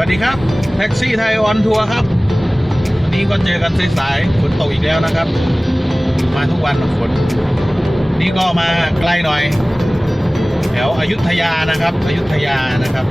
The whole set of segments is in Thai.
วัสดีครับ แท็กซี่ไทยออนทัวร์ครับ วันนี้ก็เจอกันสายๆฝนตกอีกแล้วนะครับ มาทุกวันฝนนี่ก็มาใกล้หน่อย แถวอยุธยานะครับอยุธยานะครับ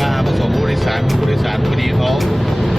มาผสมผู้โดยสารผู้โดยสารพอดีเขา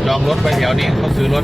จองรถไปแถวนี้เขาซื้อรถ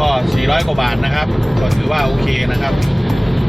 ก็ 400 กว่าบาทนะครับ ก็ถือว่าโอเคนะครับ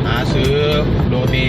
หาซื้อโรตี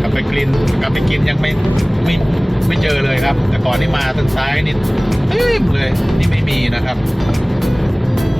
กลับไปกินกลับไปกินยังไม่ไม่ไม่เจอเลยครับ แต่ก่อนนี่มาทางซ้ายนี่เต็มเลยนี่ไม่มีนะครับ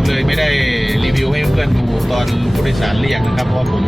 เลยไม่ได้รีวิวให้เพื่อนดูตอนผู้โดยสารเรียกนะครับ เพราะผม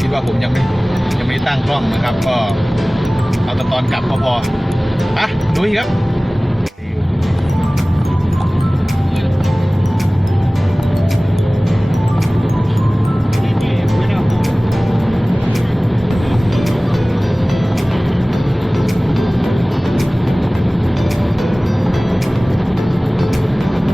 คิดว่าผมยังไม่ยังไม่ได้ตั้งกล้องนะครับ ก็เอาแต่ตอนกลับก็พออะดูอีกครับ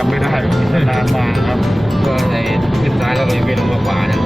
จำไม่ได้นานมาครับก็ในขึ้นซ้ายแล้วก็ยังเป็นลงมาขวาเนี่ย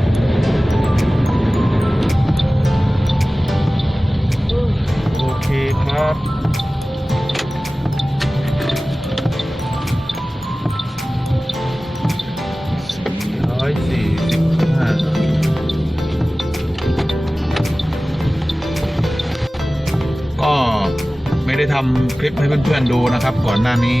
ได้ทำคลิปให้เพื่อนๆดูนะครับ ก่อนหน้านี้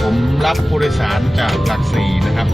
ผมรับผู้โดยสารจากหลักสี่นะครับ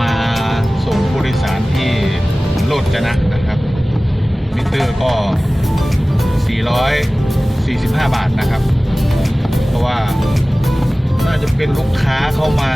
มาส่งผู้โดยสารที่โลดจนะนะครับ มิเตอร์ก็ 445 บาทนะครับ เพราะว่าน่าจะเป็นลูกค้าเข้ามา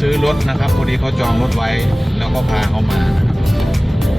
ซื้อรถนะครับพอดีเขาจองรถไว้แล้วก็พาเขามานะครับ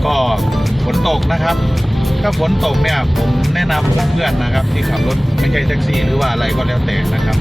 ก็ฝนตกนะครับ ถ้าฝนตกเนี่ยผมแนะนำเพื่อนๆนะครับ ที่ขับรถไม่ใช่แท็กซี่หรือว่าอะไรก็แล้วแต่นะครับ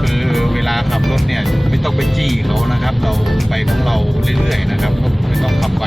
คือเวลาขับรถเนี่ยไม่ต้องไปจี้เขานะครับ เราไปของเราเรื่อยๆนะครับไม่ต้องขับไป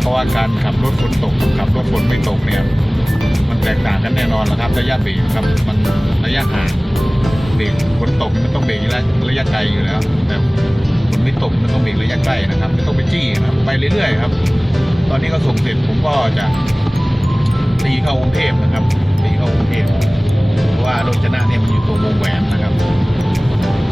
เพราะว่าการขับรถฝนตกขับรถฝนไม่ตกเนี่ยมันแตกต่างกันแน่นอนนะครับระยะเบรกครับมันระยะห่างเบรกฝนตกมันต้องเบรกระยะระยะไกลอยู่แล้ว แต่ฝนไม่ตกมันต้องเบรกระยะใกล้นะครับ ไม่ต้องไปจี้นะครับไปเรื่อยๆครับ ตอนนี้ก็ส่งเสร็จผมก็จะ ตีเข้ากรุงเทพนะครับตีเข้ากรุงเทพเพราะว่าโรจนะเนี่ยมันอยู่ตรงวงแหวนนะครับ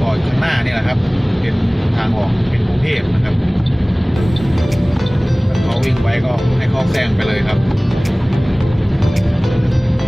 ก็ข้างหน้านี่แหละครับ เป็นทางออกเป็นกรุงเทพนะครับเขาวิ่งไว้ก็ให้เขาแซงไปเลยครับ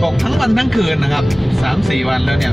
ตกทั้งวันทั้งคืนนะครับสามสี่วันแล้วเนี่ย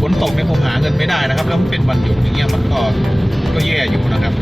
ฝนตกเนี่ยผมหาเงินไม่ได้นะครับ แล้วมันเป็นวันหยุดอย่างเงี้ยมันก็ก็แย่อยู่นะครับ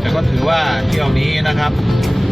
แต่ก็ถือว่าเที่ยวนี้นะครับ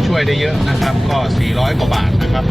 ช่วยได้เยอะนะครับ ก็ 400 กว่าบาทนะครับ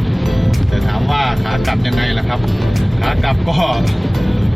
แต่ถามว่าขากลับยังไงล่ะครับ ขากลับก็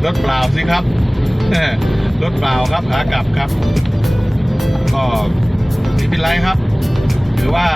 รถเปล่าสิครับรถเปล่าครับขากลับครับ ก็ไม่เป็นไรครับถือว่า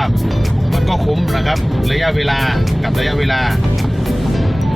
มันก็คุ้มนะครับ ระยะเวลากับระยะเวลา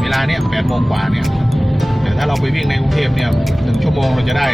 เวลาเนี้ยแปดโมงกว่าเนี่ยแต่ถ้าเราไปวิ่งในกรุงเทพเนี่ยหนึ่งชั่วโมงเราจะได้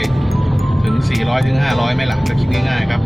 ถึง 400 ถึง 500 ไม่หลักถ้าคิดง่ายๆครับ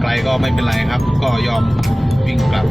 ไกลก็ไม่เป็นไรครับ ก็ยอม วิ่งกลับ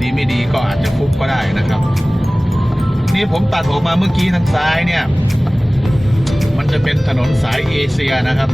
ดีไม่ดีก็อาจจะฟุกก็ได้นะครับ นี่ผมตัดออกมาเมื่อกี้ทางซ้ายเนี่ย มันจะเป็นถนนสายเอเชียนะครับ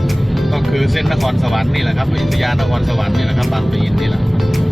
ก็คือเส้นนครสวรรค์นี่แหละครับอยุธยานครสวรรค์นี่แหละครับบางปะอินนี่แหละ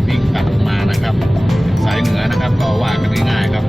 วิ่งตัดออกมานะครับ สายเหนือนะครับ ก็ว่ากันง่ายๆครับ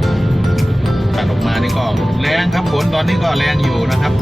ตัดออกมานี่ก็แรงครับฝนตอนนี้ก็แรงอยู่นะครับ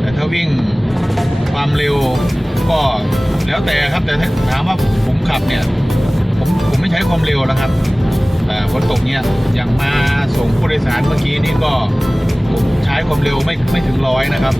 แต่ถ้าวิ่งความเร็ว ก็แล้วแต่ครับแต่ถามว่าผมขับเนี่ย ผมผมไม่ใช้ความเร็วนะครับแต่ฝนตกเนี่ยอย่างมาส่งผู้โดยสารเมื่อกี้นี่ก็ผมใช้ความเร็วไม่ไม่ถึงร้อยนะครับ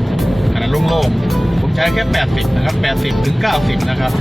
ขนาดโล่งๆผมใช้แค่ 80 นะครับ 80 ถึง 90 นะครับ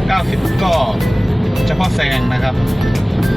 90 ก็เฉพาะแซงนะครับ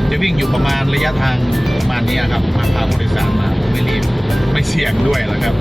จะวิ่งอยู่ประมาณระยะทางประมาณนี้ครับมาพาผู้โดยสารมาไม่รีบไม่เสี่ยงด้วยนะครับ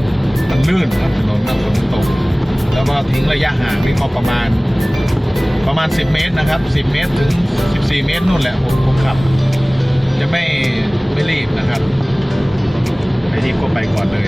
มันลื่นครับ ทิ้งระยะห่างนี่ก็ประมาณประมาณ 10 เมตรนะครับ 10 เมตรถึง 14 เมตรนู่นแหละผมผมขับ จะไม่ไม่รีบนะครับใครรีบก็ไปก่อนเลย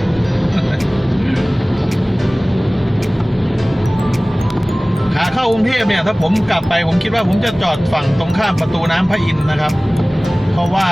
ขาเข้ากรุงเทพเนี่ยถ้าผมกลับไปผมคิดว่าผมจะจอดฝั่งตรงข้ามประตูน้ำพระอินทร์นะครับ เพราะว่า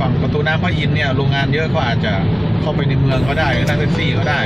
ฝั่งประตูน้ำพระอินทร์เนี่ยโรงงานเยอะเขาอาจจะเข้าไปในเมืองก็ได้นั่งแท็กซี่ก็ได้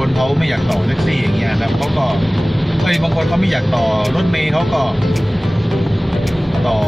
คนเขาไม่อยากต่อแท็กซี่อย่างเงี้ยครับเขาก็เอ้ยบางคนเขาไม่อยากต่อรถเมล์เขาก็ต่อ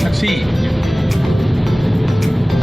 แท็กซี่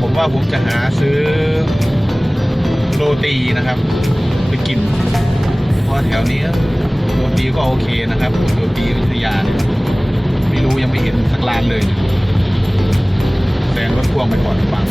ผมว่าผมจะหาซื้อโรตีนะครับ ไปกินเพราะแถวนี้โรตีก็โอเคนะครับโรตีอยุธยาเนี่ยไม่รู้ยังไม่เห็นสักร้านเลยแซงรถพ่วงไปก่อนฟัง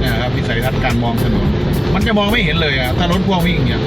นี่ครับวิสัยทัศน์การมองถนน มันจะมองไม่เห็นเลยอะถ้ารถพ่วงวิ่งเนี่ย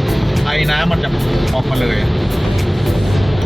ไอ้น้ำมันจะออกมาเลย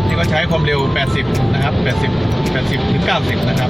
นี่ก็ใช้ความเร็ว 80 นะครับ 80 80 ถึง 90 นะครับ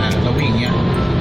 อ่าเราวิ่งอย่างเงี้ย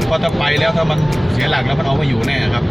พอจะไปแล้วถ้ามันเสียหลักแล้วมันเอาไม่อยู่แน่ครับ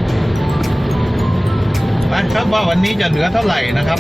ไปครับว่าวันนี้จะเหลือเท่าไหร่นะครับ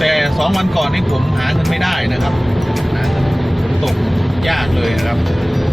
แต่สองวันก่อนนี่ผมหาเงินไม่ได้นะครับหาเงินฝนตก ยากเลยนะครับ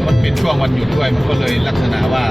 มันเป็นช่วงวันหยุดด้วยมันก็เลยลักษณะว่า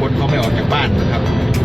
คนเขาไม่ออกจากบ้านนะครับ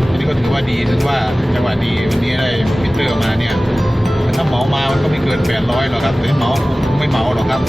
อันนี้ก็ถือว่าดีถือว่าจังหวะดีวันนี้ได้มิเตอร์มาเนี่ยถ้าเหมามามันก็ไม่เกิน800หรอกครับแต่เหมาคงไม่เหมาหรอกครับ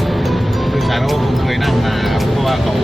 โดยสารเขาคงเคยนั่งมาครับเพราะว่าเขา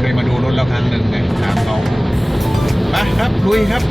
เคยมาดูรถเราครั้งหนึ่งไงถามเขาไปครับลุยครับ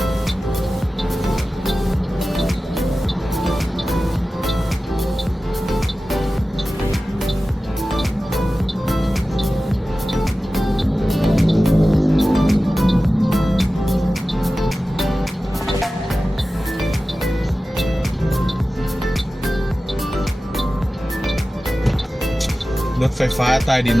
รถไฟฟ้าใต้ดิน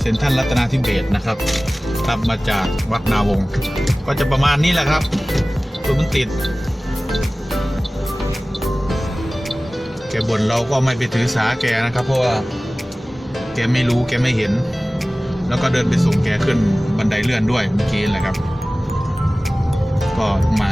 เซ็นทรัลรัตนาธิเบศนะครับขับมาจากวัดนาวง ก็จะประมาณนี้แหละครับรถมันติดแกบ่นเราก็ไม่ไปถือสาแกนะครับ เพราะว่าแกไม่รู้แกไม่เห็น แล้วก็เดินไปส่งแกขึ้นบันไดเลื่อนด้วยเมื่อกี้แหละครับ ก็มา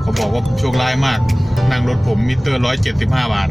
เขาบอกว่าโชคร้ายมาก นั่งรถผมมิเตอร์ร้อยเจ็ดสิบห้าบาท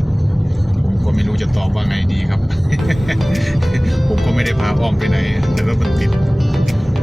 ก็ไม่รู้จะตอบว่าไงดีครับ ผมก็ไม่ได้พาอ้อมไปไหน แต่รถมันติด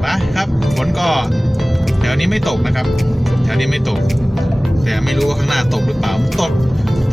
ไปครับฝนก็แถวนี้ไม่ตกนะครับ แถวนี้ไม่ตก แต่ไม่รู้ว่าข้างหน้าตกหรือเปล่าตก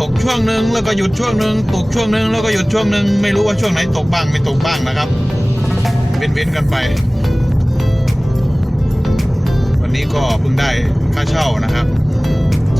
ตกช่วงหนึ่งแล้วก็หยุดช่วงหนึ่งตกช่วงหนึ่งแล้วก็หยุดช่วงหนึ่งไม่รู้ว่าช่วงไหนตกบ้างไม่ตกบ้างนะครับเว้นๆกันไป วันนี้ก็เพิ่งได้ค่าเช่านะครับ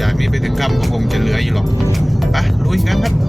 จากนี้ไปถึงค่ำก็คงจะเหลืออยู่หรอกไปลุยกันครับ